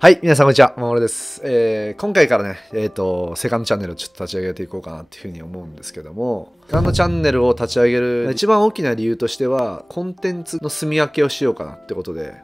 はい、皆さんこんにちは、まもるです。えー今回からね、えっ、と、セカンドチャンネルをちょっと立ち上げていこうかなっていうふうに思うんですけども、セカンドチャンネルを立ち上げる一番大きな理由としては、コンテンツの住み分けをしようかなってことで、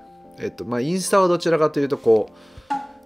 えっ、と、まあ、インスタはどちらかというと、こ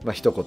う、まあ、一言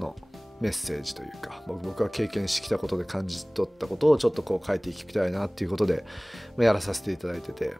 のメッセージというか、僕僕が経験してきたことで感じ取ったことをちょっとこう書いていきたいなっていうことで、まあやらさせていただいてて、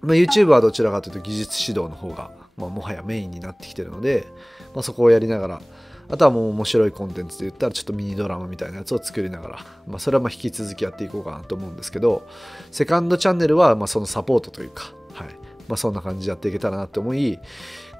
まあ、YouTube はどちらかというと技術指導の方が、まあ、もはやメインになってきてるので、まあ、そこをやりながらあとはもう面白いコンテンツで言ったらちょっとミニドラマみたいなやつを作りながら、まあ、それはまあ引き続きやっていこうかなと思うんですけどセカンドチャンネルはまあそのサポートというか、はい。まあ、そんな感じでやっていけたらなと思い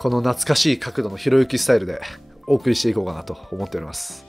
この懐かしい角度のひろゆきスタイルでお送りしていこうかなと思っております。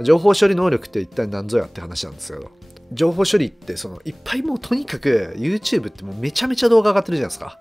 情報処理能力って一体何ぞやって話なんですけど情報処理ってそのいっぱいもうとにかく YouTube ってもうめちゃめちゃ動画上がってるじゃないですか。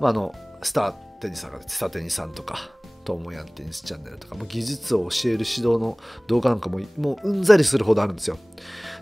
まあ、あのスターテニスさんがスターテニスさんとかともやんテニスチャンネルとかもう技術を教える指導の動画なんかももううんざりするほどあるんですよ。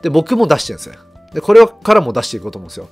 で僕も出してるんですね。でこれからも出していこうと思うんですよ。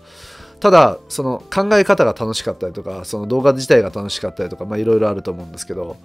ただその考え方が楽しかったりとかその動画自体が楽しかったりとかいろいろあると思うんですけど、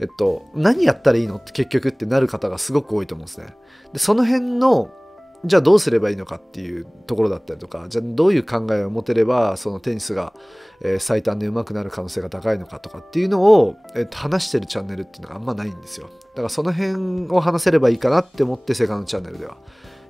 えっと、何やったらいいのって結局ってなる方がすごく多いと思うんですね。でその辺のじゃあどうすればいいのかっていうところだったりとかじゃあどういう考えを持てればそのテニスが、え最短で上手くなる可能性が高いのかとかっていうのを、えっと話してるチャンネルっていうのがあんまないんですよ。だからその辺を話せればいいかなって思ってセカンドチャンネルでは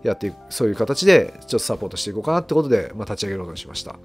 やっていくそういう形でちょっとサポートしていこうかなってことで、まあ、立ち上げることにしました。